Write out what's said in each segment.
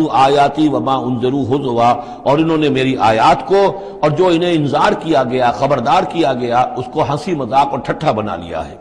اتخذوا آیاتی وما انذروا حزوا اور انہوں نے میری آیات کو، اور جو انہیں انذار کیا گیا، خبردار کیا گیا، اس کو ہنسی مذاق اور ٹھٹھا بنا لیا ہے۔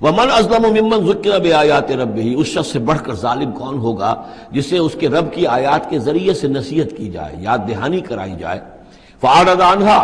ومن ازلم و ممن ذکر بآیات ربہ اس شخص سے بڑھ کر ظالم کون ہوگا، جسے اس کے رب کی آیات کے ذریعے سے نصیحت کی جائے، یاد دہانی کرائی جائے۔ فعارض عنہا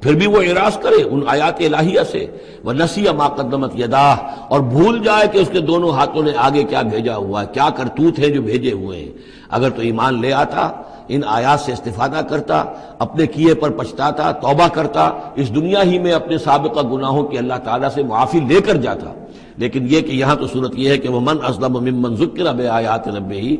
پھر بھی وہ اعراض کرے ان آیات الہیہ سے وہ نسی ما قدمت یدا اور بھول جائے کہ اس کے دونوں ہاتھوں نے آگے کیا بھیجا ہوا ہے، کیا کرتوت ہے جو بھیجے ہوئے ہیں۔ اگر تو ایمان لے آتا، ان آیات سے استفادہ کرتا، اپنے کیے پر پچھتاتا، توبہ کرتا، اس دنیا ہی میں اپنے سابقہ گناہوں کی اللہ تعالیٰ سے معافی لے کر جاتا۔ لیکن یہ کہ یہاں تو صورت یہ ہے کہ وہ من اسلم ممن ذکر رب آیات رب ہی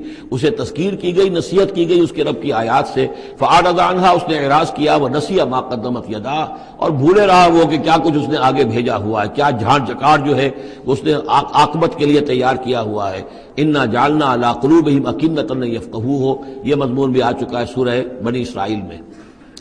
اسے تذکیر کی گئی، نصیحت کی گئی اس کے رب کی آیات سے فعاد عنہا اس نے اعراض کیا وہ نسیہ ما قدمت یدا اور بھولے رہا وہ کہ کیا کچھ اس نے آگے بھیجا ہوا ہے، کیا جھانٹ جکار جو ہے اس نے عاقبت کے لیے تیار کیا ہوا ہے۔ انا جالنا علا قلوبہم اکنت یفقہو ہو یہ مضمون بھی آ چکا ہے سورہ بنی اسرائیل میں۔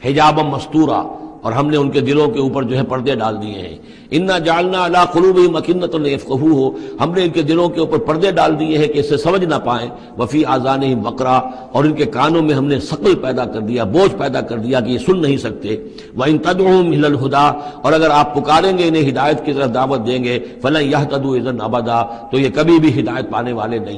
حجابم مستورہ اور ہم نے ان کے دلوں کے اوپر جو ہے پردے ڈال دیے ہیں۔ انا جالنا اللہ قلوب مکنت الفقو ہو ہم نے ان کے دلوں کے اوپر پردے ڈال دیے ہیں کہ اسے سمجھ نہ پائیں۔ وفی آزان بکرا اور ان کے کانوں میں ہم نے شکل پیدا کر دیا، بوجھ پیدا کر دیا کہ یہ سن نہیں سکتے۔ وہ ان تدعم ہل الہدا اور اگر آپ پکاریں گے انہیں ہدایت کی طرف دعوت دیں گے فلاں یہ تدو ازن ابدا تو یہ کبھی بھی ہدایت پانے والے نہیں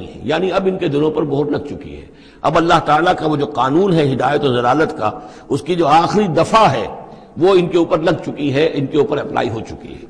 ہیں۔ یعنی اب ان کے دلوں پر بہت لگ چکی ہے۔ اب اللہ تعالیٰ کا وہ جو قانون ہے، ہدایت و ضلالت کا، اس کی جو آخری دفعہ ہے وہ ان کے اوپر لگ چکی ہے، ان کے اوپر اپلائی ہو چکی ہے۔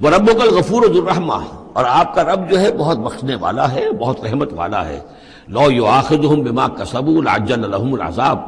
وہ رب و کل غفور الرحمہ اور آپ کا رب جو ہے بہت بخشنے والا ہے، بہت رحمت والا ہے۔ لو یو آخد ہوں بما کسب الجن الحم العذاب۔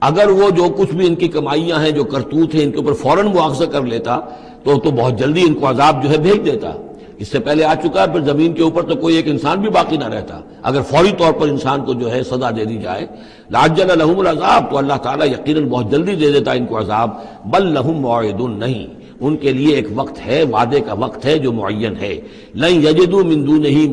اگر وہ جو کچھ بھی ان کی کمائیاں ہیں، جو کرتوت ہیں، ان کے اوپر فوراً مواخذہ کر لیتا، تو تو بہت جلدی ان کو عذاب جو ہے بھیج دیتا۔ اس سے پہلے آ چکا ہے، پھر زمین کے اوپر تو کوئی ایک انسان بھی باقی نہ رہتا۔ اگر فوری طور پر انسان کو جو ہے سزا دے دی جائے لاجل الحم العذاب، تو اللہ تعالیٰ یقیناً بہت جلدی دے دیتا ان کو عذاب۔ بل لہم معید نہیں، ان کے لیے ایک وقت ہے، وعدے کا وقت ہے جو معین ہے۔ لن یجدو من دونه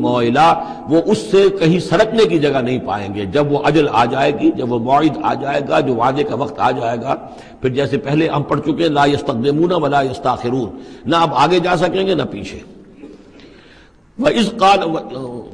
موئلہ وہ اس سے کہیں سرکنے کی جگہ نہیں پائیں گے۔ جب وہ اجل آ جائے گی، جب وہ معید آ جائے گا، جو وعدے کا وقت آ جائے گا، پھر جیسے پہلے ہم پڑھ چکے، لا یستقدمون ولا یستاخرون۔ نہ اب آگے جا سکیں گے، نہ پیچھے۔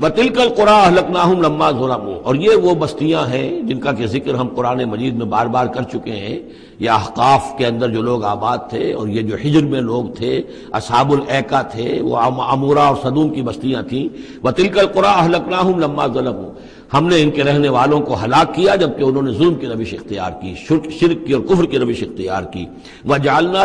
وَتِلْكَ قرآن أَهْلَكْنَاهُمْ لما ظلم اور یہ وہ بستیاں ہیں جن کا کہ ذکر ہم قرآن مجید میں بار بار کر چکے ہیں۔ یا احقاف کے اندر جو لوگ آباد تھے اور یہ جو ہجر میں لوگ تھے، اصحاب العقا تھے، وہ امورا اور صدوم کی بستیاں تھیں۔ وَتِلْكَ الْقُرَىٰ أَهْلَكْنَاهُمْ لما ظلم ہم نے ان کے رہنے والوں کو ہلاک کیا جبکہ انہوں نے ظلم کی روش اختیار کی، شرک کی اور کفر کی روش اختیار کی۔ وہ جالنا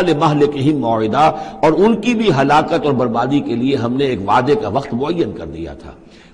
لمحل کے ہی معاہدہ اور ان کی بھی ہلاکت اور بربادی کے لیے ہم نے ایک وعدے کا وقت معین کر دیا تھا۔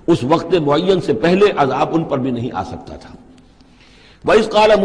اس وقت معین سے پہلے عذاب ان پر بھی نہیں آ سکتا تھا۔ وہ اس کالا